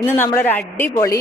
ഇന്ന് നമ്മളൊരു അടിപൊളി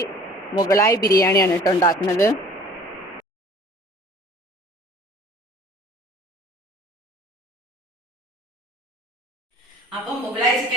മുഗളായി ബിരിയാണിയാണ് കേട്ടോ ഉണ്ടാക്കുന്നത്. അപ്പം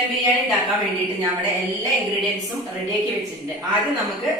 ചിക്കൻ ബിരിയാണി ഉണ്ടാക്കാൻ വേണ്ടിയിട്ട് ഞാൻ ഇവിടെ എല്ലാ ഇൻഗ്രീഡിയൻസും റെഡിയാക്കി വെച്ചിട്ടുണ്ട്. ആദ്യം നമുക്ക്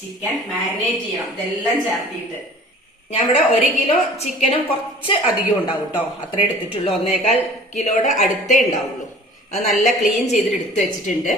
ചിക്കൻ മാരിനേറ്റ് ചെയ്യണം. ഇതെല്ലാം ചേർത്തിട്ട്. ഞാൻ ഇവിടെ ഒരു കിലോ ചിക്കനും കുറച്ച് അധികം ഉണ്ടാവും കേട്ടോ അത്ര എടുത്തിട്ടുള്ളൂ. ഒന്നേക്കാൾ കിലോയുടെ അടുത്തേ ഉണ്ടാവുള്ളൂ. അത് നല്ല ക്ലീൻ ചെയ്തിട്ട് എടുത്തു വെച്ചിട്ടുണ്ട്.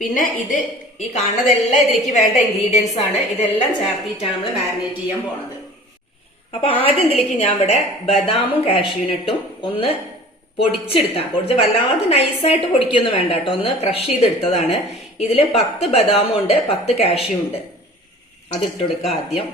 പിന്നെ ഇത് ഈ കാണുന്നതെല്ലാം ഇതിലേക്ക് വേണ്ട ഇൻഗ്രീഡിയൻസ് ആണ്. ഇതെല്ലാം ചേർത്തിട്ടാണ് നമ്മൾ മാരിനേറ്റ് ചെയ്യാൻ പോണത്. അപ്പൊ ആദ്യം ഇതിലേക്ക് ഞാൻ ഇവിടെ ബദാമും കാഷ്യൂനട്ടും ഒന്ന് പൊടിച്ചെടുത്താ. പൊടിച്ച് വല്ലാതെ നൈസായിട്ട് പൊടിക്കൊന്നും വേണ്ട കേട്ടോ ഒന്ന് ക്രഷ് ചെയ്തെടുത്തതാണ്. ഇതിൽ പത്ത് ബദാമും ഉണ്ട് പത്ത് കാഷ്യൂ ഉണ്ട്. അതിട്ടെടുക്കുക ആദ്യം.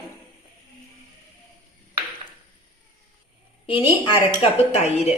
ഇനി അരക്കപ്പ് തൈര്.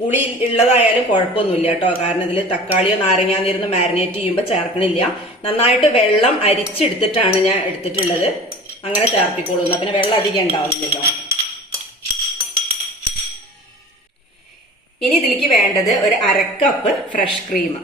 പുളി ഉള്ളതായാലും കുഴപ്പമൊന്നുമില്ല കേട്ടോ. കാരണം ഇതിൽ തക്കാളിയോ നാരങ്ങാന്നിരുന്ന് മാരിനേറ്റ് ചെയ്യുമ്പോൾ ചേർക്കണില്ല. നന്നായിട്ട് വെള്ളം അരിച്ചെടുത്തിട്ടാണ് ഞാൻ എടുത്തിട്ടുള്ളത്. അങ്ങനെ ചേർത്തിക്കോളൂ. പിന്നെ വെള്ളം അധികം ഉണ്ടാവില്ലല്ലോ. ഇനി ഇതിലേക്ക് വേണ്ടത് ഒരു അരക്കപ്പ് ഫ്രഷ് ക്രീം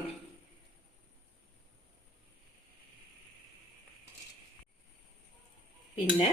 പിന്നെ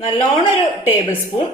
നല്ലോണം ഒരു ടേബിൾ സ്പൂൺ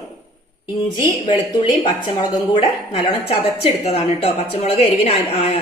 ഇഞ്ചി വെളുത്തുള്ളിയും പച്ചമുളകും കൂടെ നല്ലോണം ചതച്ചെടുത്തതാണ് കേട്ടോ പച്ചമുളക് എരിവിന്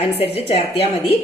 അനുസരിച്ച് ചേർത്തിയാൽ മതി.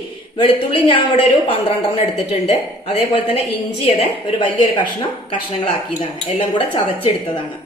വെളുത്തുള്ളി ഞാൻ ഇവിടെ ഒരു പന്ത്രണ്ടെണ്ണം എടുത്തിട്ടുണ്ട്. അതേപോലെ തന്നെ ഇഞ്ചിയുടെ ഒരു വലിയൊരു കഷ്ണം കഷ്ണങ്ങളാക്കിയതാണ്. എല്ലാം കൂടെ ചതച്ചെടുത്തതാണ്.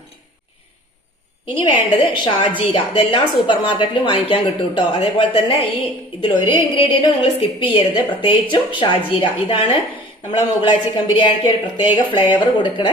ഇനി വേണ്ടത് ഷാജീര. ഇതെല്ലാം സൂപ്പർ മാർക്കറ്റിലും വാങ്ങിക്കാൻ കിട്ടും കേട്ടോ അതേപോലെ തന്നെ ഈ ഇതിൽ ഒരു ഇൻഗ്രീഡിയന്റും നിങ്ങൾ സ്കിപ്പ് ചെയ്യരുത്. പ്രത്യേകിച്ചും ഷാജീര. ഇതാണ് നമ്മളെ മുഗളായി ചിക്കൻ ബിരിയാണിക്ക് ഒരു പ്രത്യേക ഫ്ലേവർ കൊടുക്കണ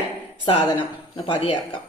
സാധനം. അപ്പൊ അതിയാക്കാം.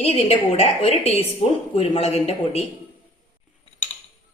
ഇനി ഇതിന്റെ കൂടെ ഒരു ടീസ്പൂൺ കുരുമുളകിന്റെ പൊടി.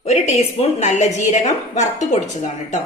ഒരു ടീസ്പൂൺ നല്ല ജീരകം വറുത്ത് പൊടിച്ചതാണ് കേട്ടോ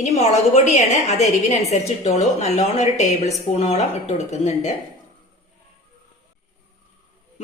ഇനി മുളക് പൊടിയാണ് അത് എരിവിനനുസരിച്ച് ഇട്ടോളൂ. നല്ലോണം ഒരു ടേബിൾ സ്പൂണോളം ഇട്ട് കൊടുക്കുന്നുണ്ട്.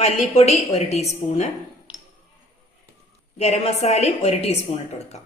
മല്ലിപ്പൊടി ഒരു ടീസ്പൂണ്. ഗരം മസാലയും ഒരു ടീസ്പൂൺ ഇട്ട് കൊടുക്കാം.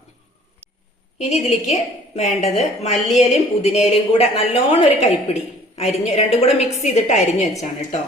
ഇനി ഇതിലേക്ക് വേണ്ടത് മല്ലിയലും പുതിനയിലും കൂടെ നല്ലോണം ഒരു കൈപ്പിടി അരിഞ്ഞ് രണ്ടും കൂടെ മിക്സ് ചെയ്തിട്ട് അരിഞ്ഞു വെച്ചാണ് കേട്ടോ.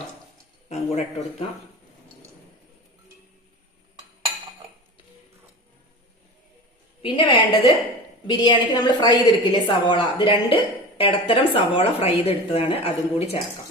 അതും കൂടെ ഇട്ട് കൊടുക്കാം. പിന്നെ വേണ്ടത് ബിരിയാണിക്ക് നമ്മൾ ഫ്രൈ ചെയ്തെടുക്കില്ലേ സവോള. ഇത് രണ്ട് ഇടത്തരം സവോള ഫ്രൈ ചെയ്തെടുത്തതാണ്. അതും കൂടി ചേർക്കാം.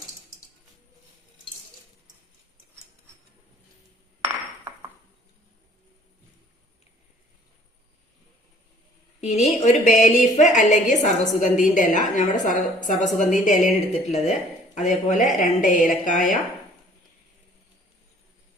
ഇനി ഒരു ബേലീഫ് അല്ലെങ്കിൽ സർവസുഗന്ധിന്റെ ഇല. ഇവിടെ സർവ സർവസുഗന്ധിന്റെ ഇലയാണ് എടുത്തിട്ടുള്ളത്. അതേപോലെ രണ്ട് ഏലക്കായ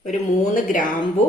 ഒരു മൂന്ന് ഗ്രാമ്പു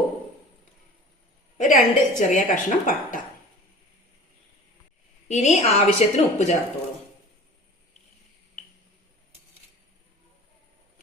രണ്ട് ചെറിയ കഷ്ണം പട്ട. ഇനി ആവശ്യത്തിന് ഉപ്പ് ചേർത്തോളൂ.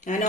ഞാൻ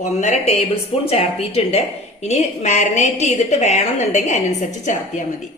ഒന്നര ടേബിൾ സ്പൂൺ ചേർത്തിയിട്ടുണ്ട്. ഇനി മാരിനേറ്റ് ചെയ്തിട്ട് വേണമെന്നുണ്ടെങ്കിൽ അതിനനുസരിച്ച് ചേർത്തിയാൽ മതി.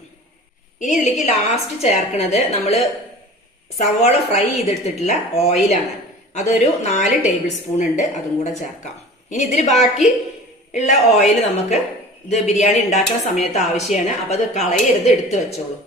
ഇനി ഇതിലേക്ക് ലാസ്റ്റ് ചേർക്കുന്നത് നമ്മൾ സവോള ഫ്രൈ ചെയ്തെടുത്തിട്ടുള്ള ഓയിലാണ് അതൊരു നാല് ടേബിൾ സ്പൂൺ ഉണ്ട്. അതും കൂടെ ചേർക്കാം. ഇനി ഇതിൽ ബാക്കി ഉള്ള ഓയിൽ നമുക്ക് ഇത് ബിരിയാണി ഉണ്ടാക്കുന്ന സമയത്ത് ആവശ്യമാണ് അപ്പം അത് കളയരുത് എടുത്തു വെച്ചോളൂ.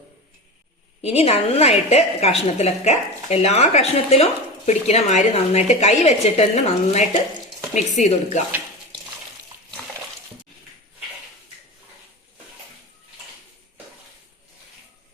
ഇനി നന്നായിട്ട് കഷ്ണത്തിലൊക്കെ എല്ലാ കഷ്ണത്തിലും പിടിക്കുന്ന മാതിരി നന്നായിട്ട് കൈ വെച്ചിട്ട് തന്നെ നന്നായിട്ട് മിക്സ് ചെയ്ത് കൊടുക്കുക.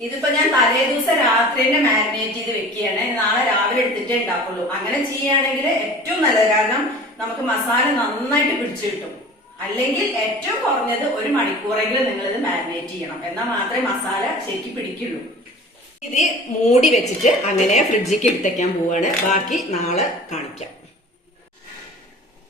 ഇതിപ്പോ ഞാൻ തലേ ദിവസം രാത്രി തന്നെ മാരിനേറ്റ് ചെയ്ത് വെക്കുകയാണ്. നാളെ രാവിലെ എടുത്തിട്ടേ ഉണ്ടാക്കുള്ളൂ. അങ്ങനെ ചെയ്യുകയാണെങ്കിൽ ഏറ്റവും നല്ലത് കാരണം നമുക്ക് മസാല നന്നായിട്ട് പിടിച്ചു കിട്ടും. അല്ലെങ്കിൽ ഏറ്റവും കുറഞ്ഞത് ഒരു മണിക്കൂറെങ്കിലും നിങ്ങൾ ഇത് മാരിനേറ്റ് ചെയ്യണം. എന്നാൽ മാത്രമേ മസാല ശരിക്കും പിടിക്കുള്ളൂ. ഇത് മൂടി വെച്ചിട്ട് അങ്ങനെ ഫ്രിഡ്ജിക്ക് എടുത്തേക്കാൻ പോവാണ്. ബാക്കി നാളെ കാണിക്കാം.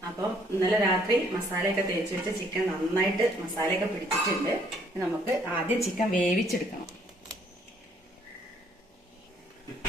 അപ്പം ഇന്നലെ രാത്രി മസാലയൊക്കെ തേച്ച് വെച്ച ചിക്കൻ നന്നായിട്ട് മസാലയൊക്കെ പിടിച്ചിട്ടുണ്ട്. നമുക്ക് ആദ്യം ചിക്കൻ വേവിച്ചെടുക്കണം.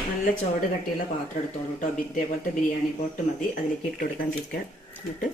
നല്ല ചോട് കട്ടിയുള്ള പാത്രം എടുത്തോളൂ കേട്ടോ ഇതേപോലത്തെ ബിരിയാണി പോട്ട് മതി. അതിലേക്ക് ഇട്ട് കൊടുക്കാം ചിക്കൻ. എന്നിട്ട്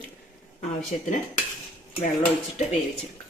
ആവശ്യത്തിന് വെള്ളം ഒഴിച്ചിട്ട് വേവിച്ചെടുക്കാം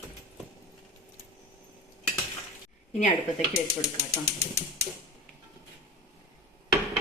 ഇനി അടുപ്പത്തേക്ക് വെച്ച് കൊടുക്കാം കേട്ടോ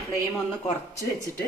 ഫ്ലെയിം ഒന്ന് കുറച്ച് വെച്ചിട്ട്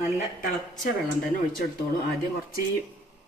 നല്ല തിളച്ച വെള്ളം തന്നെ ഒഴിച്ചെടുത്തോളൂ ആദ്യം കുറച്ച് ഈ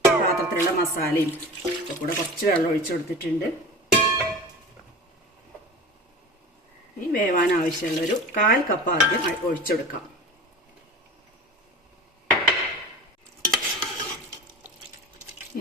പാത്രത്തിലുള്ള മസാലയും കൂടെ കുറച്ച് വെള്ളം ഒഴിച്ചു കൊടുത്തിട്ടുണ്ട് ഈ വേവാൻ ആവശ്യമുള്ളൊരു കാൽ കപ്പ് ആദ്യം ഒഴിച്ചെടുക്കാം.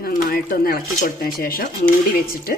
നന്നായിട്ടൊന്ന് ഇളക്കി കൊടുത്തതിന് ശേഷം മൂടി വെച്ചിട്ട്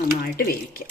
നന്നായിട്ട് വേവിക്കാം.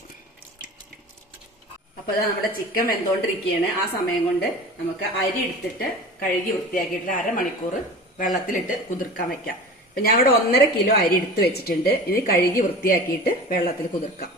അപ്പോൾ അതാ നമ്മുടെ ചിക്കൻ വെന്തോണ്ടിരിക്കുകയാണ് ആ സമയം കൊണ്ട് നമുക്ക് അരി എടുത്തിട്ട് കഴുകി വൃത്തിയാക്കിയിട്ട് അരമണിക്കൂർ വെള്ളത്തിലിട്ട് കുതിർക്കാൻ വെക്കാം. അപ്പൊ ഞാൻ ഇവിടെ ഒന്നര കിലോ അരി എടുത്ത് വെച്ചിട്ടുണ്ട്. ഇത് കഴുകി വൃത്തിയാക്കിയിട്ട് വെള്ളത്തിൽ കുതിർക്കാം.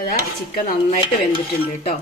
അപ്പൊ ഇതാ ചിക്കൻ നന്നായിട്ട് വെന്തിട്ടുണ്ട് കേട്ടോ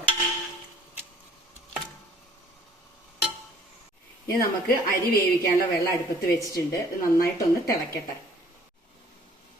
ഇനി നമുക്ക് അരി വേവിക്കാനുള്ള വെള്ളം അടുപ്പത്ത് വെച്ചിട്ടുണ്ട്. ഇത് നന്നായിട്ടൊന്ന് തിളക്കട്ടെ.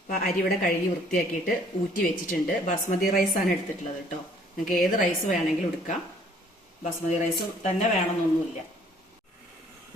അപ്പൊ അരി ഇവിടെ കഴുകി വൃത്തിയാക്കിയിട്ട് ഊറ്റി വെച്ചിട്ടുണ്ട്. ബസ്മതി റൈസ് ആണ് എടുത്തിട്ടുള്ളത് കേട്ടോ നിങ്ങൾക്ക് ഏത് റൈസ് വേണമെങ്കിലും എടുക്കാം. ബസ്മതി റൈസ് തന്നെ വേണമെന്നൊന്നുമില്ല.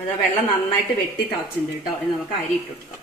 അതാ വെള്ളം നന്നായിട്ട് വെട്ടി തിളച്ചിട്ടുണ്ട് കേട്ടോ ഇനി നമുക്ക് അരി ഇട്ട് കൊടുക്കാം.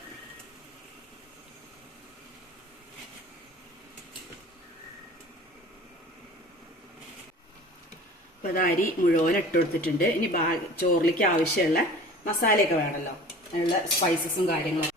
അപ്പൊ അത് അരി മുഴുവൻ ഇട്ട് കൊടുത്തിട്ടുണ്ട് ഇനി ബാ- ചോറിലേക്ക് ആവശ്യമുള്ള മസാലയൊക്കെ വേണമല്ലോ. അതിനുള്ള സ്പൈസസും കാര്യങ്ങളും.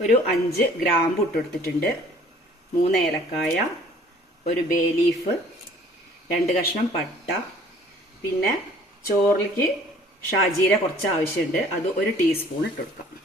ഒരു അഞ്ച് ഗ്രാമ്പ് ഇട്ട് കൊടുത്തിട്ടുണ്ട് മൂന്ന് ഏലക്കായ ഒരു ബേ ലീഫ് രണ്ട് കഷ്ണം പട്ട പിന്നെ ചോറിലേക്ക് ഷാജീര കുറച്ച് ആവശ്യമുണ്ട്. അത് ഒരു ടീസ്പൂൺ ഇട്ട് കൊടുക്കാം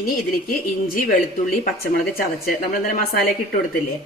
ഇനി ഇതിലേക്ക് ഇഞ്ചി വെളുത്തുള്ളി പച്ചമുളക് ചതച്ച് നമ്മൾ ഇന്നലെ മസാലയൊക്കെ ഇട്ട് കൊടുത്തില്ലേ?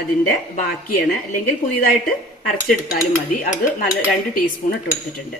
അതിന്റെ ബാക്കിയാണ്. അല്ലെങ്കിൽ പുതിയതായിട്ട് അരച്ചെടുത്താലും മതി. അത് നല്ല രണ്ട് ടീസ്പൂൺ ഇട്ട് കൊടുത്തിട്ടുണ്ട്.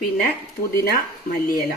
പിന്നെ പുതിന മല്ലിയില.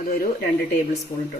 അതൊരു രണ്ട് ടേബിൾ സ്പൂൺ ഇട്ട്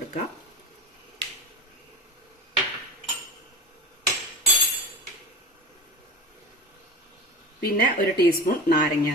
പിന്നെ ഒരു ടീസ്പൂൺ നാരങ്ങാ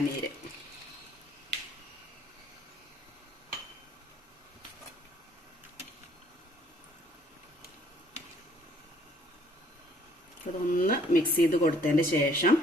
അതൊന്ന് മിക്സ് ചെയ്ത് കൊടുത്തതിന് ശേഷം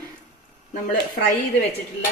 നമ്മൾ ഫ്രൈ ചെയ്ത് വെച്ചിട്ടുള്ള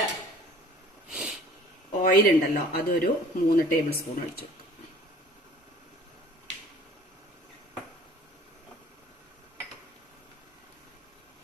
ഓയിൽ ഉണ്ടല്ലോ അതൊരു മൂന്ന് ടേബിൾ സ്പൂൺ ഒഴിച്ചു.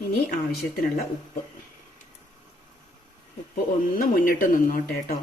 ഇനി ആവശ്യത്തിനുള്ള ഉപ്പ്. ഉപ്പ് ഒന്ന് മുന്നിട്ട് നിന്നോട്ടെ കേട്ടോ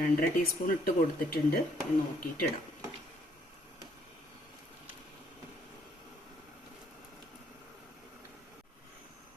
രണ്ടര ടീസ്പൂൺ ഇട്ട് കൊടുത്തിട്ടുണ്ട് നോക്കിയിട്ട്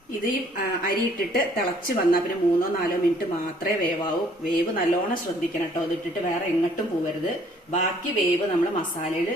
ഇത് ഈ അരി ഇട്ടിട്ട് തിളച്ച് വന്നാൽ പിന്നെ മൂന്നോ നാലോ മിനിറ്റ് മാത്രമേ വേവാവൂ. വേവ് നല്ലോണം ശ്രദ്ധിക്കണം കേട്ടോ. അത് ഇട്ടിട്ട് വേറെ എങ്ങോട്ടും പോവരുത്. ബാക്കി വേവ് നമ്മൾ മസാലയിൽ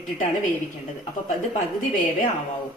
ഇട്ടിട്ടാണ് വേവിക്കേണ്ടത്. അപ്പൊ ഇത് പകുതി വേവേ ആവാവൂ.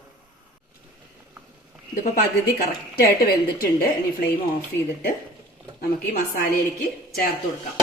ഇതിപ്പോ പകുതി കറക്റ്റായിട്ട് വെന്തിട്ടുണ്ട്. ഇനി ഫ്ലെയിം ഓഫ് ചെയ്തിട്ട് നമുക്ക് ഈ മസാലയിലേക്ക് ചേർത്ത് കൊടുക്കാം.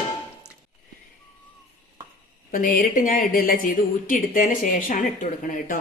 ഇപ്പൊ നേരിട്ട് ഞാൻ ഇടില്ല. ചെയ്ത് ഊറ്റി എടുത്തതിന് ശേഷമാണ് ഇട്ട് കൊടുക്കണത് കേട്ടോ.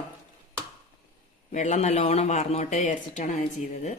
വെള്ളം നല്ലോണം വാർന്നോട്ടെ വിചാരിച്ചിട്ടാണ് അങ്ങനെ ചെയ്തത്.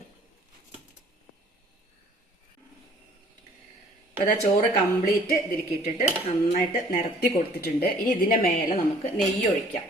അപ്പോൾ ഇതാ ചോറ് കംപ്ലീറ്റ് ഇതിലേക്ക് ഇട്ടിട്ട് നന്നായിട്ട് നിരത്തി കൊടുത്തിട്ടുണ്ട്. ഇനി ഇതിന്റെ മേലെ നമുക്ക് നെയ്യ് ഒഴിക്കാം.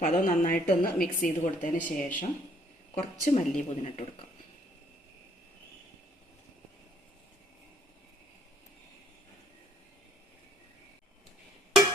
അപ്പം അത് നന്നായിട്ടൊന്ന് മിക്സ് ചെയ്ത് കൊടുത്തതിന് ശേഷം കുറച്ച് മല്ലി പുതിനിട്ട് കൊടുക്കാം.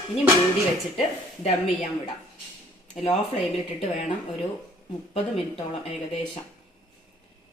ഇനി മൂടി വെച്ചിട്ട് ദം ചെയ്യാൻ വിടാം. ലോ ഫ്ലെയിമിൽ ഇട്ടിട്ട് വേണം ഒരു മുപ്പത് മിനിറ്റോളം ഏകദേശം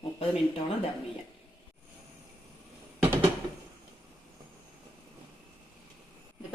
മുപ്പത് മിനിറ്റോളം ദം ചെയ്യാൻ.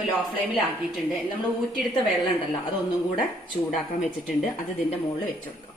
ഇതിപ്പോ ലോ ഫ്ലെയിമിൽ ആക്കിയിട്ടുണ്ട് നമ്മൾ ഊറ്റിയെടുത്ത വെള്ളം ഉണ്ടല്ലോ അതൊന്നും കൂടെ ചൂടാക്കാൻ വെച്ചിട്ടുണ്ട്. അത് ഇതിന്റെ മുകളിൽ വെച്ചു കൊടുക്കാം.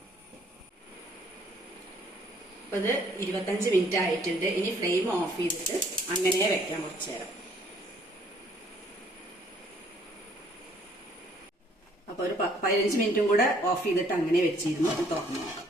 അപ്പൊ ഇത് ഇരുപത്തഞ്ച് മിനിറ്റ് ആയിട്ടുണ്ട്. ഇനി ഫ്ലെയിം ഓഫ് ചെയ്തിട്ട് അങ്ങനെ വെക്കാം കുറച്ച് നേരം. അപ്പൊ ഒരു പതിനഞ്ച് മിനിറ്റും കൂടെ ഓഫ് ചെയ്തിട്ട് അങ്ങനെ വെച്ചിരുന്നു. തുറന്നു നോക്കാം.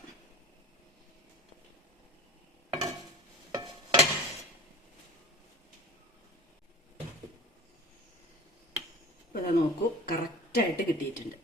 കറക്റ്റായിട്ട് കിട്ടിയിട്ടുണ്ട്.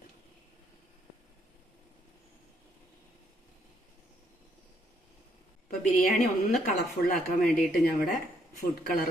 ഇപ്പൊ ബിരിയാണി ഒന്ന് കളർഫുള്ളാക്കാൻ വേണ്ടിയിട്ട് ഞാൻ ഇവിടെ ഫുഡ് കളർ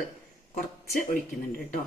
കുറച്ച് ഒഴിക്കുന്നുണ്ട് കേട്ടോ.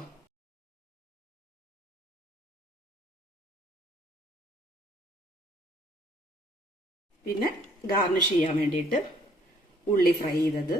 പിന്നെ ഗാർണിഷ് ചെയ്യാൻ വേണ്ടിയിട്ട് ഉള്ളി ഫ്രൈ ചെയ്തത്.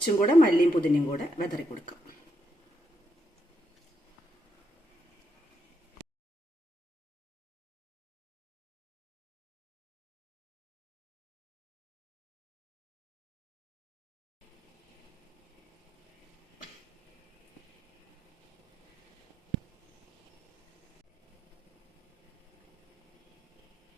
കുറച്ചും കൂടെ മല്ലിയും പുതിനയും കൂടെ വെതറി കൊടുക്കാം.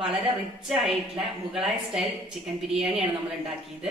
വളരെ റിച്ച് ആയിട്ടുള്ള മുഗളായ സ്റ്റൈൽ ചിക്കൻ ബിരിയാണിയാണ് നമ്മൾ ഉണ്ടാക്കിയത്.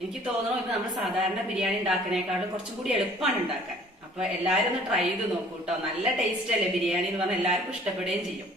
എനിക്ക് തോന്നുന്നു ഇത് നമ്മൾ സാധാരണ ബിരിയാണി ഉണ്ടാക്കുന്നതിനേക്കാളും കുറച്ചും കൂടി എളുപ്പമാണ് ഉണ്ടാക്കാൻ. അപ്പൊ എല്ലാവരും ഒന്ന് ട്രൈ ചെയ്ത് നോക്കൂ കേട്ടോ നല്ല ടേസ്റ്റ് അല്ലേ ബിരിയാണി എന്ന് പറഞ്ഞാൽ എല്ലാവർക്കും ഇഷ്ടപ്പെടുകയും ചെയ്യും.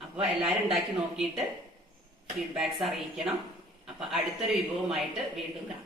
അപ്പൊ എല്ലാവരും ഉണ്ടാക്കി നോക്കിയിട്ട് ഫീഡ്ബാക്സ് അറിയിക്കണം. അപ്പൊ അടുത്തൊരു വിഭവമായിട്ട് വീണ്ടും കാണാം.